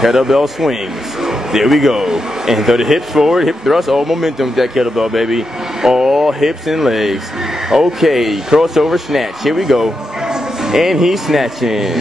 Kettlebell swings. There we go. And throw the hips forward, hip thrust, all momentum with that kettlebell, baby. All hips and legs. Okay, crossover snatch. Here we go. And he's snatching.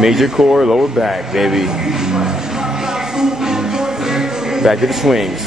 Major core, lower back, baby. Back to the swings.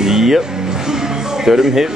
Yep. Throw them hips.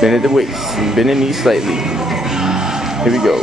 Bend at the waist. Bend the knees slightly. Here we go.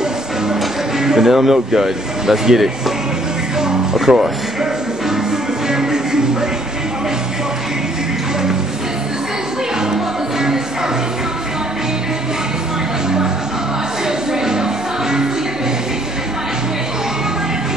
Vanilla milk dud. Let's get it. Across.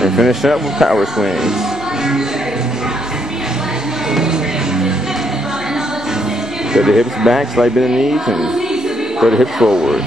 And finish up with power swings. Throw the hips back, slide bend the knees, and throw the hips forward.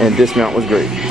And dismount was great.